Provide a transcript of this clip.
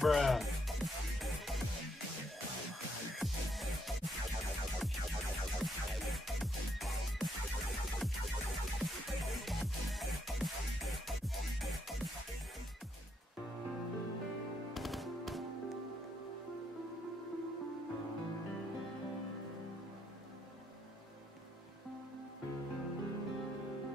Bruh.